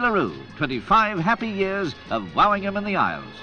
LaRue, 25 happy years of wowing him in the aisles.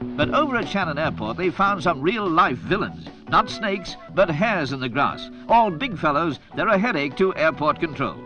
But over at Shannon Airport, they found some real-life villains. Not snakes, but hares in the grass. All big fellows, they're a headache to airport control.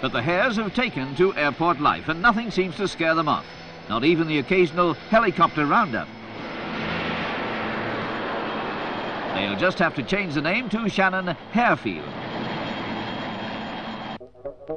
But the hares have taken to airport life, and nothing seems to scare them off. Not even the occasional helicopter roundup. They'll just have to change the name to Shannon Harefield.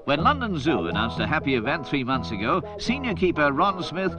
When London Zoo announced a happy event three months ago, senior keeper Ron Smith